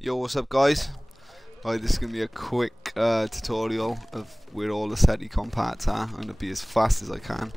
Yo, what's up guys? Right, this is going to be a quick uh, tutorial of where all the SETICOM parts are. I'm going to be as fast as I can,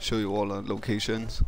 show you all the locations.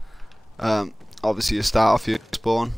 Um, obviously you start off your spawn,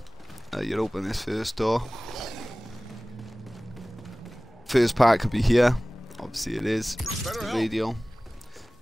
uh, you open this first door. First part could be here, obviously it is, the radio.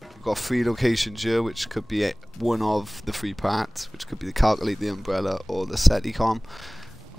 We've got three locations here, which could be one of the three parts, which could be the calculate, the umbrella, or the SETI SETICOM.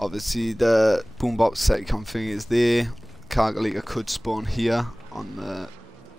Obviously the boombox SETICOM thing is there. Calculator could spawn here on the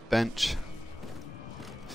bench.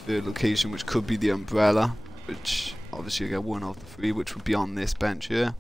Third location which could be the umbrella, which obviously you get one of the three, which would be on this bench here.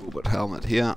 Robot helmet here.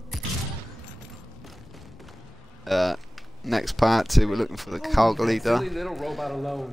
Uh, next part, so we're looking for the calculator.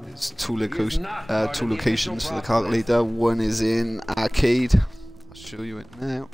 It's two, loca uh, two locations for the calculator. One is in arcade. I'll show you it now.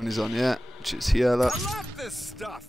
One is on yeah, which is here. Look. I love this stuff.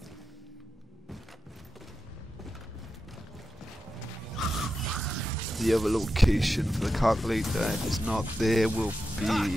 The other location for the calculator, if it's not there, will be ah,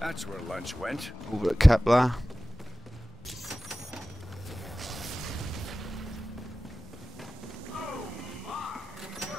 That's where lunch went. over at Kepler.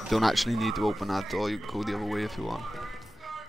Don't actually need to open that door, you can go the other way if you want.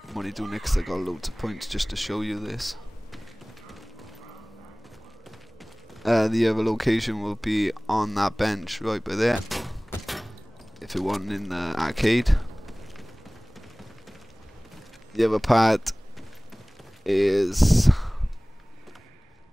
I'm only doing 'cause I got loads of points just to show you this. Uh, the other location will be on that bench right by there. If it wasn't in the arcade. The other part is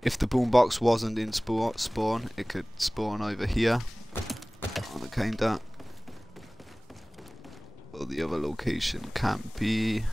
if the boombox wasn't in spawn, spawn, it could spawn over here on the counter. Well, the other location can't be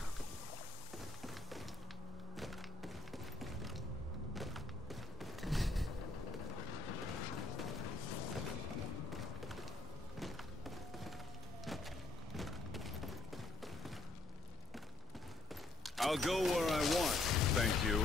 I'll go where I want. Thank you.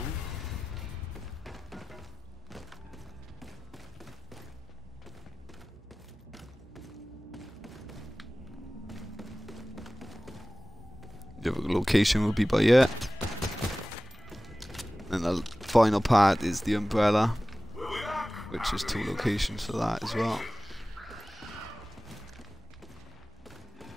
The location will be by here. And the final part is the umbrella, which is two locations for that as well.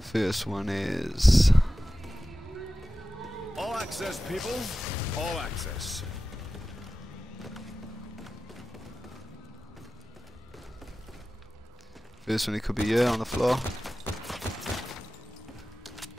First one is access, people. All access. first one. It could be here on the floor,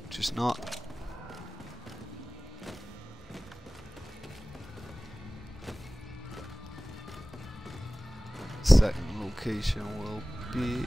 Just not. Second location will be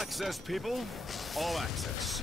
access, people. All access.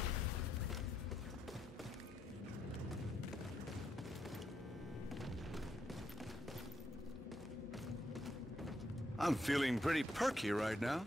I'm feeling pretty perky right now.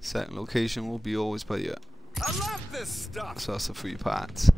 second location will be always by here. I love this stuff. So that's the three parts.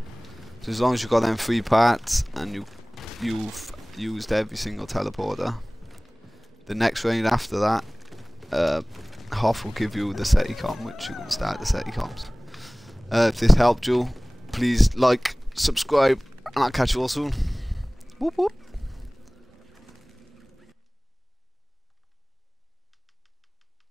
So as long as you've got them three parts and you you've used every single teleporter, the next round after that, uh, Hoff will give you the SETICOM, which you can start the SETICOMs. Uh, if this helped you, please like, subscribe, and I'll catch you all soon. Whoop whoop.